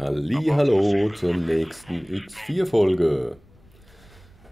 Hallo zur nächsten X4-Folge.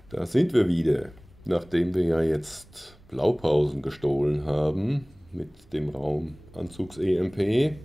Da sind wir wieder. Nachdem wir ja jetzt Blaupausen gestohlen haben mit dem Raumanzugs-EMP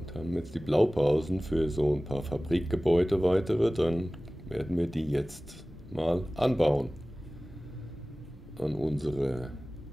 und haben jetzt die Blaupausen für so ein paar Fabrikgebäude weitere, dann werden wir die jetzt mal anbauen an unsere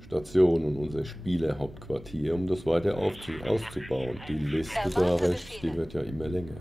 Station und unser Spielerhauptquartier, um das weiter auszubauen. Die Liste da rechts, die wird ja immer länger.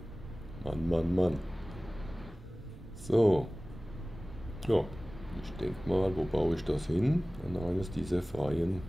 Mann, Mann, Mann. So. Ja, ich denke mal, wo baue ich das hin? An eines dieser freien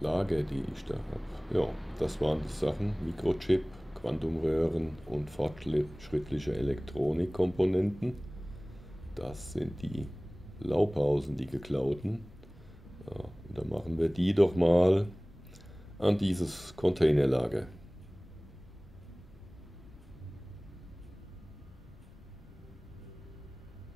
Lager, die ich da habe. Ja, das waren die Sachen. Mikrochip, Quantumröhren und fortschrittliche Elektronikkomponenten. Das sind die Laubhausen, die geklauten. Ja, und dann machen wir die doch mal an dieses Containerlager.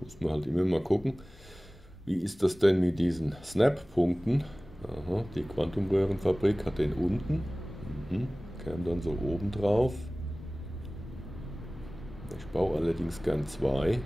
muss man halt immer mal gucken, wie ist das denn mit diesen Snap-Punkten. die Quantumröhrenfabrik hat den unten. Mhm käme dann so oben drauf. Ich baue allerdings gern zwei.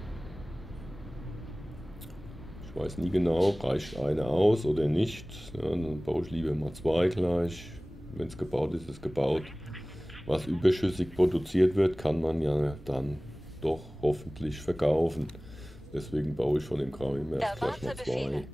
Ich weiß nie genau, reicht eine aus oder nicht. Ja, dann baue ich lieber mal zwei gleich. Wenn es gebaut ist, ist es gebaut. Was überschüssig produziert wird, kann man ja dann doch hoffentlich verkaufen. Deswegen baue ich von dem Kram immer erst gleich mal zwei.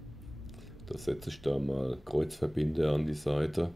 Da setze ich da mal Kreuzverbinder an die Seite.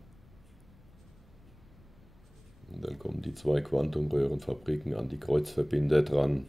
Und dann kommen die zwei Quantumröhrenfabriken an die Kreuzverbinder dran.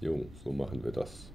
Jo, so machen wir das.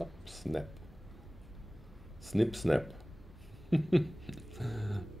Zap, snap. Snip, snap.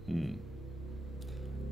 Hm.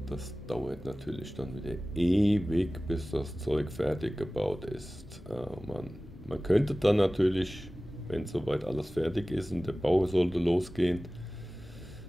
Das dauert natürlich dann wieder ewig, bis das Zeug fertig gebaut ist. Äh, man, man könnte dann natürlich, wenn soweit alles fertig ist und der Bau sollte losgehen,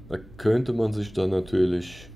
da könnte man sich dann natürlich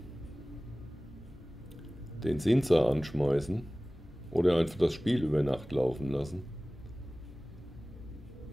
den Sinsa anschmeißen oder einfach das Spiel über Nacht laufen lassen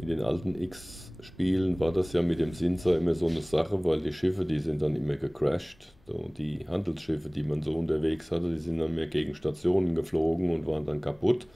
in den alten X-Spielen war das ja mit dem Sinsa immer so eine Sache, weil die Schiffe, die sind dann immer gecrashed. Und die Handelsschiffe, die man so unterwegs hatte, die sind dann mehr gegen Stationen geflogen und waren dann kaputt.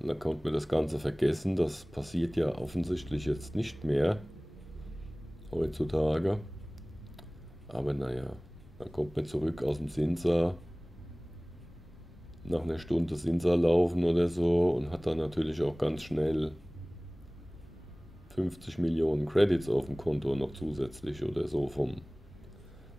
Und da konnte man das Ganze vergessen. Das passiert ja offensichtlich jetzt nicht mehr heutzutage. Aber naja, dann kommt man zurück aus dem Sinsa, nach einer Stunde Sinsa laufen oder so und hat dann natürlich auch ganz schnell 50 Millionen Credits auf dem Konto noch zusätzlich oder so vom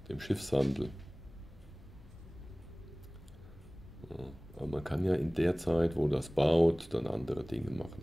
dem Schiffshandel. Ja, aber man kann ja in der Zeit, wo das baut, dann andere Dinge machen.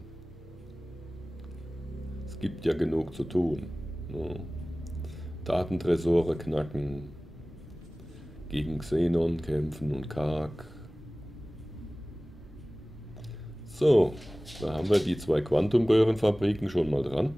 Es gibt ja genug zu tun. Ja. Datentresore knacken, gegen Xenon kämpfen und Karg so, da haben wir die zwei Quantumröhrenfabriken schon mal dran.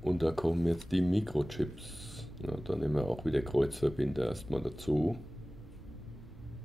Und da kommen jetzt die Mikrochips. Ja, da nehmen wir auch wieder Kreuzverbinder erstmal dazu.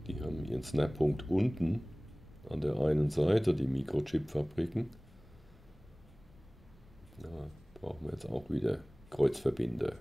Die haben ihren Snap-Punkt unten an der einen Seite, die Mikrochip-Fabriken. Da brauchen wir jetzt auch wieder Kreuzverbinder.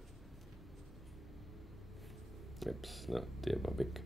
Ups, na, der war weg.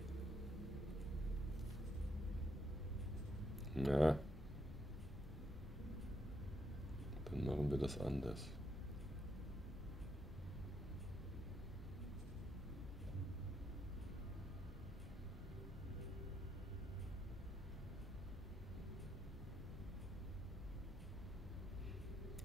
Ja. Dann machen wir das anders.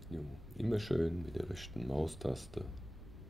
Jo, immer schön mit der rechten Maustaste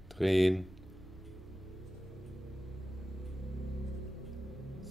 drehen.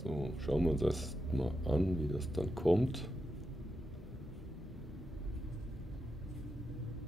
So, schauen wir uns das mal an, wie das dann kommt.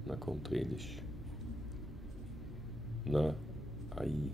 Na komm, dreh dich. Na, ei.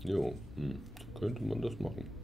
Jo, hm. könnte man das machen.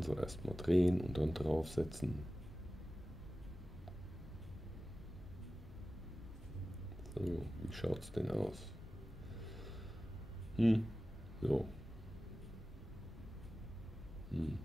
Also erstmal drehen und dann draufsetzen. So, wie schaut es denn aus? Hm, so. Hm.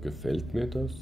Gefällt mir das?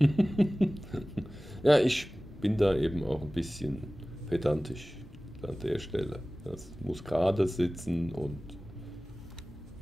ja, ich bin da eben auch ein bisschen pedantisch an der Stelle. Das muss gerade sitzen und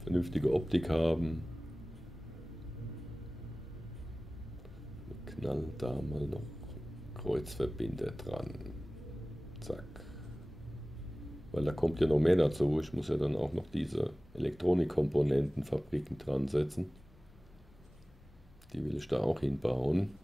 vernünftige Optik haben. Wir knallen da mal noch Kreuzverbinder dran. Zack. Weil da kommt ja noch mehr dazu. Ich muss ja dann auch noch diese Elektronikkomponentenfabriken dran setzen. Die will ich da auch hinbauen.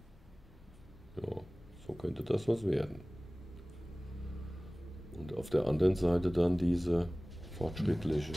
Ja, so könnte das was werden. Und auf der anderen Seite dann diese fortschrittliche.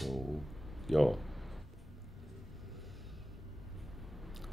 So, ja.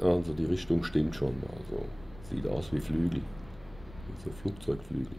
Also die Richtung stimmt schon. Also sieht aus wie Flügel. Wie so Flugzeugflügel.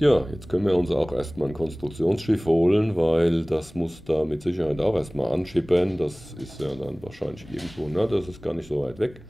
Ja, jetzt können wir uns auch erstmal ein Konstruktionsschiff holen, weil das muss da mit Sicherheit auch erstmal anschippern. Das ist ja dann wahrscheinlich irgendwo, ne? Das ist gar nicht so weit weg.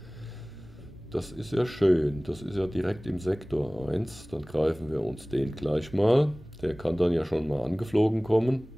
Das ist ja schön. Das ist ja direkt im Sektor 1. Dann greifen wir uns den gleich mal. Der kann dann ja schon mal angeflogen kommen.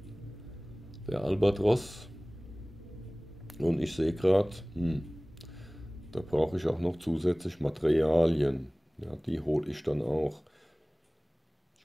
Der Albatros. Und ich sehe gerade, hm, da brauche ich auch noch zusätzlich Materialien. Ja, die hole ich dann auch.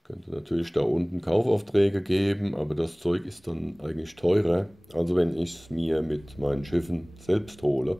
Könnte natürlich da unten Kaufaufträge geben, aber das Zeug ist dann eigentlich teurer. Also wenn ich es mir mit meinen Schiffen selbst hole,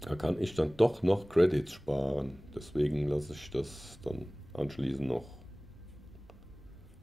da kann ich dann doch noch Credits sparen. Deswegen lasse ich das dann anschließend noch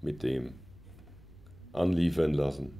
mit dem anliefern lassen.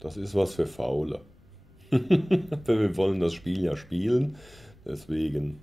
Das ist was für Faule. wir wollen das Spiel ja spielen, deswegen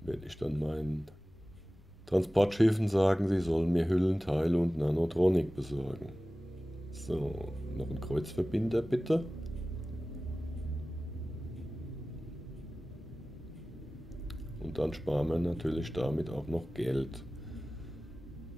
werde ich dann meinen Transportschiffen sagen, sie sollen mir Hüllenteile und Nanotronik besorgen. So, noch ein Kreuzverbinder bitte. Und dann sparen wir natürlich damit auch noch Geld,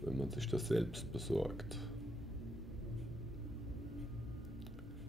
wenn man sich das selbst besorgt.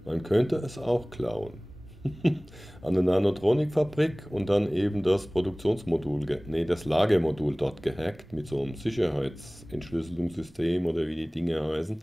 Man könnte es auch klauen. an eine Nanotronikfabrik und dann eben das Produktionsmodul, nee, das Lagermodul dort gehackt mit so einem Sicherheitsentschlüsselungssystem oder wie die Dinge heißen.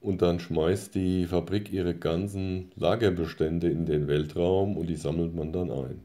Und dann schmeißt die Fabrik ihre ganzen Lagerbestände in den Weltraum und die sammelt man dann ein.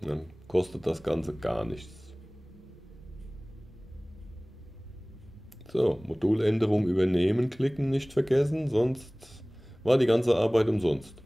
dann kostet das Ganze gar nichts. So, Moduländerung übernehmen klicken, nicht vergessen, sonst war die ganze Arbeit umsonst.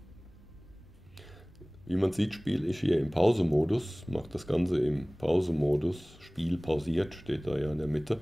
Wie man sieht, spiele ich hier im Pause-Modus, mache das Ganze im Pause-Modus. Spiel pausiert, steht da ja in der Mitte.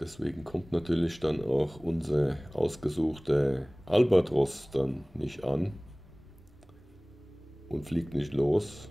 Deswegen kommt natürlich dann auch unser ausgesuchter Albatros dann nicht an und fliegt nicht los.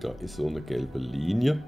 Da ist so eine gelbe Linie.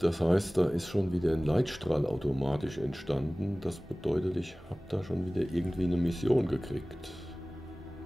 Das heißt, da ist schon wieder ein Leitstrahl automatisch entstanden. Das bedeutet, ich habe da schon wieder irgendwie eine Mission gekriegt.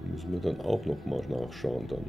Müssen wir dann auch nochmal nachschauen dann.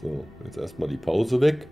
So, jetzt erstmal die Pause weg.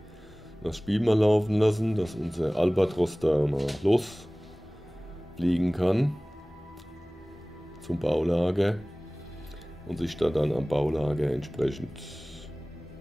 Das Spiel mal laufen lassen, dass unser Albatros da mal losfliegen kann. Zum Baulager. Und sich da dann am Baulager entsprechend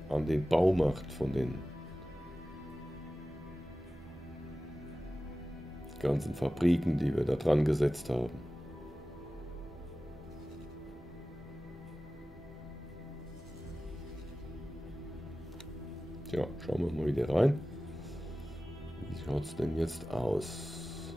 an den Bau macht von den ganzen Fabriken, die wir da dran gesetzt haben. Tja, schauen wir mal wieder rein. Wie schaut es denn jetzt aus?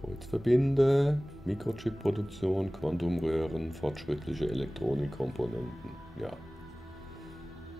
Kreuzverbinde, Mikrochip-Produktion, Quantumröhren, fortschrittliche Elektronikkomponenten. Ja,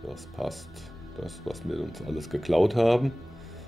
das passt. Das, was wir uns alles geklaut haben,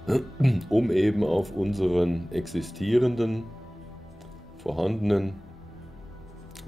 um eben auf unseren existierenden, vorhandenen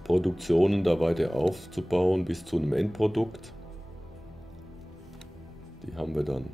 Produktionen da weiter aufzubauen bis zu einem Endprodukt. Die haben wir dann.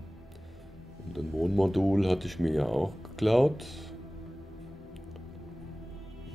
Und ein Wohnmodul hatte ich mir ja auch geklaut.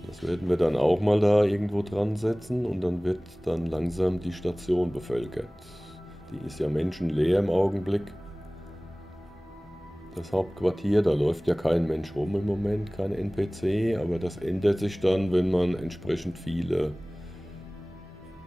Das werden wir dann auch mal da irgendwo dran setzen und dann wird dann langsam die Station bevölkert. Die ist ja menschenleer im Augenblick. Das Hauptquartier, da läuft ja kein Mensch rum im Moment, kein NPC, aber das ändert sich dann, wenn man entsprechend viele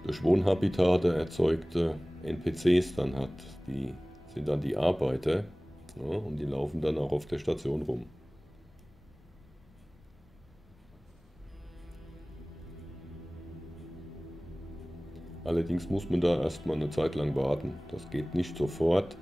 durch Wohnhabitate erzeugte NPCs dann hat. Die sind dann die Arbeiter ja, und die laufen dann auch auf der Station rum. Allerdings muss man da erstmal eine Zeit lang warten. Das geht nicht sofort.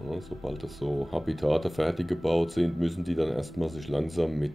Ja, sobald das so Habitate fertig gebaut sind, müssen die dann erstmal sich langsam mit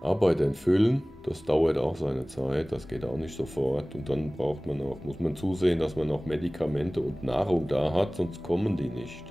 Arbeitern füllen. Das dauert auch seine Zeit, das geht auch nicht sofort. Und dann braucht man auch, muss man zusehen, dass man auch Medikamente und Nahrung da hat, sonst kommen die nicht.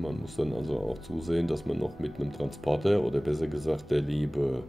Man muss dann also auch zusehen, dass man noch mit einem Transporter oder besser gesagt der liebe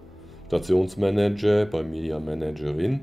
Stationsmanager, bei mir ja Managerin,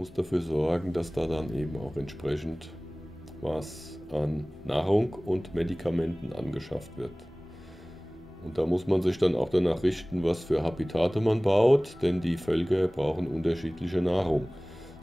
muss dafür sorgen, dass da dann eben auch entsprechend was an Nahrung und Medikamenten angeschafft wird. Und da muss man sich dann auch danach richten, was für Habitate man baut, denn die Völker brauchen unterschiedliche Nahrung.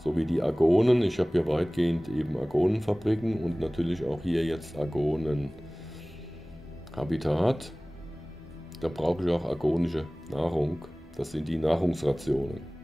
So wie die Agonen, ich habe hier weitgehend eben Agonenfabriken und natürlich auch hier jetzt Agonenhabitat. Da brauche ich auch agonische Nahrung, das sind die Nahrungsrationen.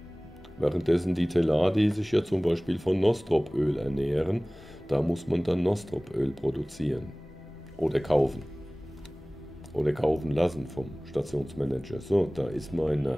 Währenddessen die Teladi sich ja zum Beispiel von Nostropöl ernähren, da muss man dann Nostropöl produzieren oder kaufen oder kaufen lassen vom Stationsmanager. So, da ist meine,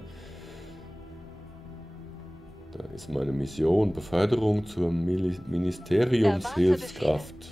da ist meine Mission Beförderung zur Ministeriumshilfskraft.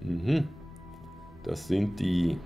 Mhm. Das sind die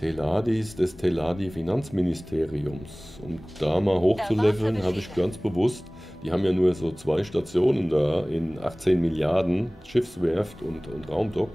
Teladis des Teladi Finanzministeriums. Um da mal hochzuleveln, habe ich ganz bewusst, die haben ja nur so zwei Stationen da in 18 Milliarden, Schiffswerft und, und Raumdock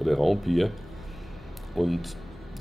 oder Raumpier. Und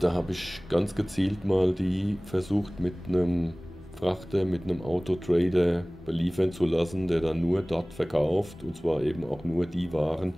da habe ich ganz gezielt mal die versucht mit einem Frachter, mit einem Autotrader beliefern zu lassen, der dann nur dort verkauft und zwar eben auch nur die Waren,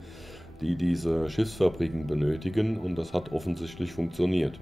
die diese Schiffsfabriken benötigen und das hat offensichtlich funktioniert.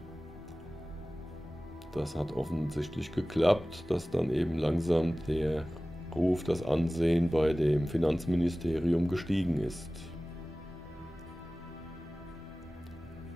Das hat offensichtlich geklappt, dass dann eben langsam der Ruf, das Ansehen bei dem Finanzministerium gestiegen ist.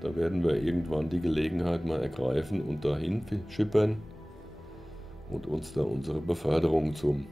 Da werden wir irgendwann die Gelegenheit mal ergreifen und dahin schippern und uns da unsere Beförderung zum,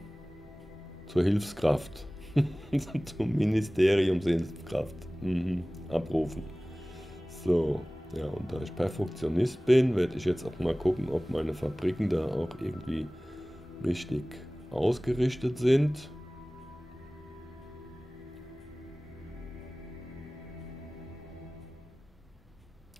zur Hilfskraft, zum Ministeriumshilfskraft mhm, abrufen. So, ja, und da ich Perfektionist bin, werde ich jetzt auch mal gucken, ob meine Fabriken da auch irgendwie richtig ausgerichtet sind.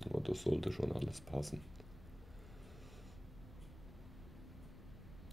Aber das sollte schon alles passen.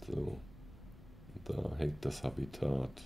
So, da hängt das Habitat.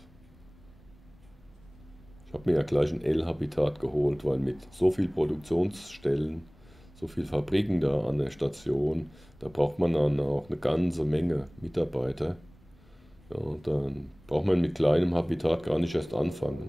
Ich habe mir ja gleich ein L-Habitat geholt, weil mit so viel Produktionsstellen, so viel Fabriken da an der Station, da braucht man dann auch eine ganze Menge Mitarbeiter. Ja, dann braucht man mit kleinem Habitat gar nicht erst anfangen.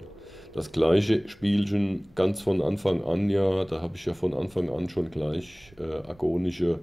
Das gleiche Spielchen ganz von Anfang an ja, da habe ich ja von Anfang an schon gleich äh, agonische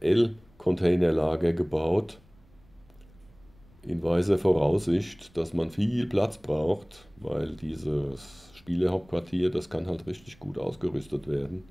L-Containerlager gebaut. In weiser Voraussicht, dass man viel Platz braucht, weil dieses Spielehauptquartier, das kann halt richtig gut ausgerüstet werden.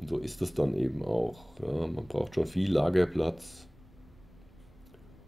Und so ist es dann eben auch. Ja, man braucht schon viel Lagerplatz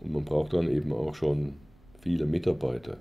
und man braucht dann eben auch schon viele Mitarbeiter,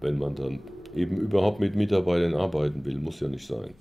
wenn man dann eben überhaupt mit Mitarbeitern arbeiten will. Muss ja nicht sein.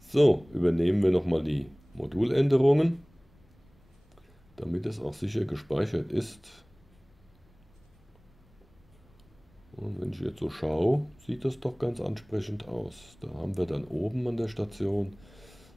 So, übernehmen wir nochmal die Moduländerungen, damit es auch sicher gespeichert ist. Und wenn ich jetzt so schaue, sieht das doch ganz ansprechend aus. Da haben wir dann oben an der Station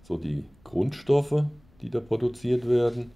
so die Grundstoffe, die da produziert werden.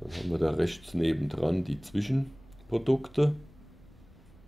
Dann haben wir da rechts nebendran die Zwischenprodukte,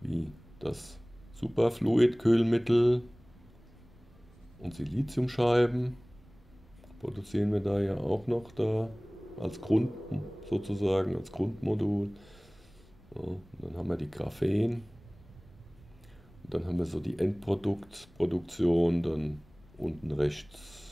wie das Superfluid-Kühlmittel und Siliziumscheiben. Produzieren wir da ja auch noch da als Grund sozusagen, als Grundmodul. Ja, dann haben wir die Graphen. Und dann haben wir so die Endproduktproduktion, dann unten rechts.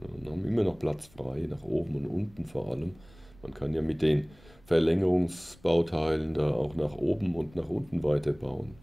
Dann haben immer noch Platz frei, nach oben und unten vor allem. Man kann ja mit den Verlängerungsbauteilen da auch nach oben und nach unten weiterbauen.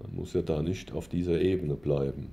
Man muss ja da nicht auf dieser Ebene bleiben.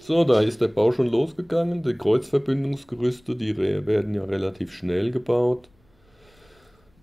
So, da ist der Bau schon losgegangen. Die Kreuzverbindungsgerüste, die werden ja relativ schnell gebaut.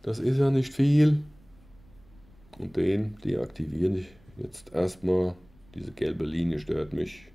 Das ist ja nicht viel. Und den deaktiviere ich jetzt erstmal. Diese gelbe Linie stört mich.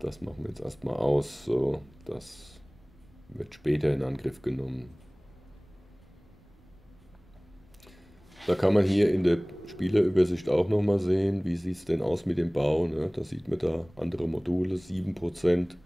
Das machen wir jetzt erstmal aus. So, das wird später in Angriff genommen. Da kann man hier in der Spielerübersicht auch nochmal sehen, wie sieht es denn aus mit dem Bau. Ne? Da sieht man da andere Module, 7%.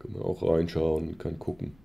Kann man auch reinschauen, kann gucken.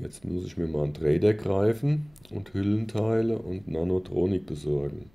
Jetzt muss ich mir mal ein Trader greifen und Hüllenteile und Nanotronik besorgen.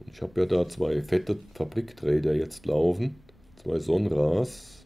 Und ich habe ja da zwei fette Fabrikträder jetzt laufen, zwei Sonras.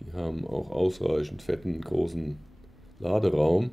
Die haben auch ausreichend fetten großen Laderaum.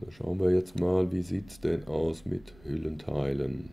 Da schauen wir jetzt mal, wie sieht es denn aus mit Hüllenteilen.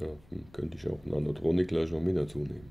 Ja, könnte ich auch Nanotronik gleich noch mit dazu nehmen.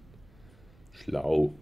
Schlau.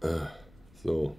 Äh, so.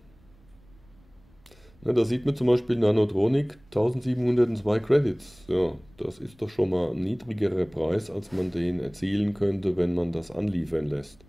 Na, da sieht man zum Beispiel Nanotronik 1702 Credits. Ja, das ist doch schon mal ein niedrigerer Preis, als man den erzielen könnte, wenn man das anliefern lässt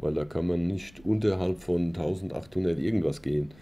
weil da kann man nicht unterhalb von 1800 irgendwas gehen.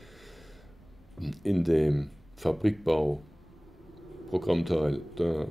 In dem Fabrikbau-Programmteil, da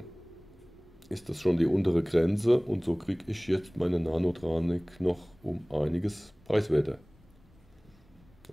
ist das schon die untere Grenze und so kriege ich jetzt meine Nanotranik noch um einiges preiswerter.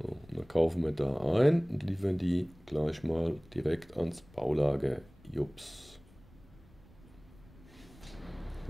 So, dann kaufen wir da ein und liefern die gleich mal direkt ans Baulager. Jups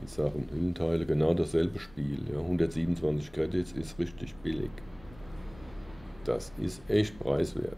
die Sachen, Hüllenteile, genau dasselbe Spiel. Ja, 127 Credits ist richtig billig. Das ist echt preiswert.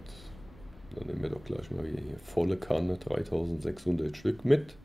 Dann nehmen wir doch gleich mal hier, hier volle Kanne, 3600 Stück mit.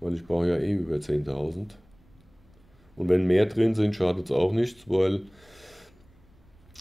Weil ich brauche ja eh über 10.000. Und wenn mehr drin sind, schadet es auch nichts, weil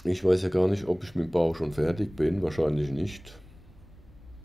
ich weiß ja gar nicht, ob ich mit dem Bau schon fertig bin. Wahrscheinlich nicht.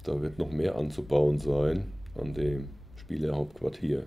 Da wird noch mehr anzubauen sein an dem Spielerhauptquartier.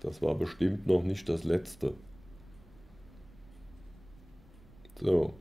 Das war bestimmt noch nicht das letzte. So.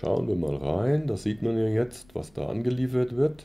Schauen wir mal rein. Da sieht man ja jetzt, was da angeliefert wird.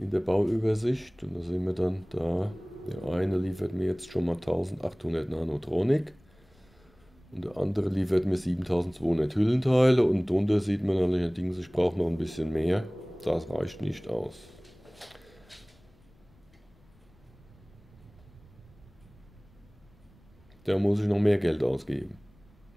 In der Bauübersicht. Und da sehen wir dann da, der eine liefert mir jetzt schon mal 1800 Nanotronik. Und der andere liefert mir 7200 Hüllenteile und drunter sieht man allerdings, ich brauche noch ein bisschen mehr. Das reicht nicht aus. Da muss ich noch mehr Geld ausgeben.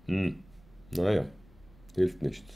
Hm. Naja, hilft nichts.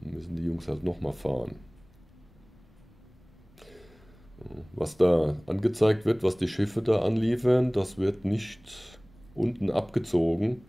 Müssen die Jungs halt nochmal fahren. Was da angezeigt wird, was die Schiffe da anliefern, das wird nicht unten abgezogen.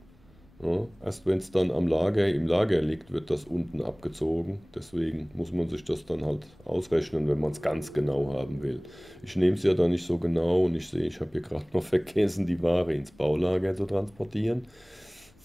Erst wenn es dann am Lager, im Lager liegt, wird das unten abgezogen. Deswegen muss man sich das dann halt ausrechnen, wenn man es ganz genau haben will. Ich nehme es ja dann nicht so genau und ich sehe, ich habe hier gerade noch vergessen, die Ware ins Baulager zu transportieren.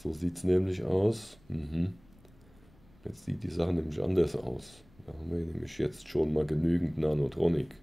So sieht es nämlich aus. Mhm. Jetzt sieht die Sache nämlich anders aus. Da haben wir nämlich jetzt schon mal genügend Nanotronik.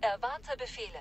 Erwarte Befehle.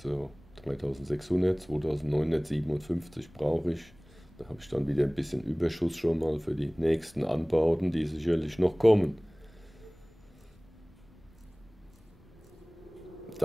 So, 3600, 2957 brauche ich. Da habe ich dann wieder ein bisschen Überschuss schon mal für die nächsten Anbauten, die sicherlich noch kommen.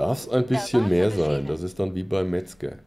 Darf es ein bisschen mehr sein? Das ist dann wie beim Metzger.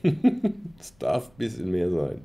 Es darf ein bisschen mehr sein.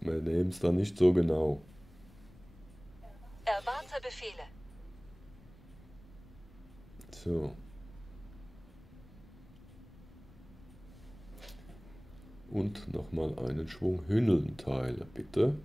Wir nehmen es dann nicht so genau. Erwarte Befehle. So. Und nochmal einen Schwung Hünnelnteile, bitte.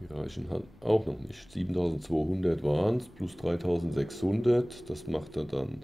Die reichen auch noch nicht. 7200 waren es, plus 3600, das macht er dann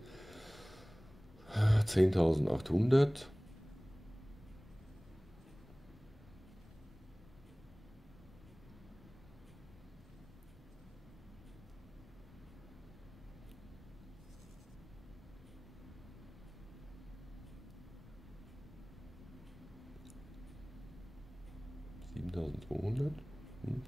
10.800.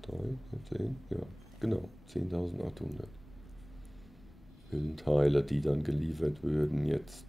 3, 10, ja, genau, 10.800 Hüllenteile, die dann geliefert würden jetzt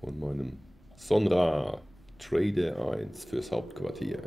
von meinem Sonra Trader 1 fürs Hauptquartier.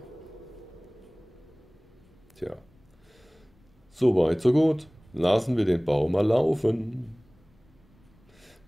Tja, so weit, so gut. Lassen wir den Baum mal laufen.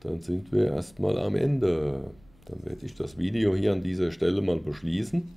Dann sind wir erstmal am Ende. Dann werde ich das Video hier an dieser Stelle mal beschließen.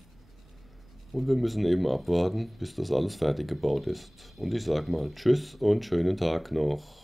Und wir müssen eben abwarten, bis das alles fertig gebaut ist. Und ich sage mal Tschüss und schönen Tag noch.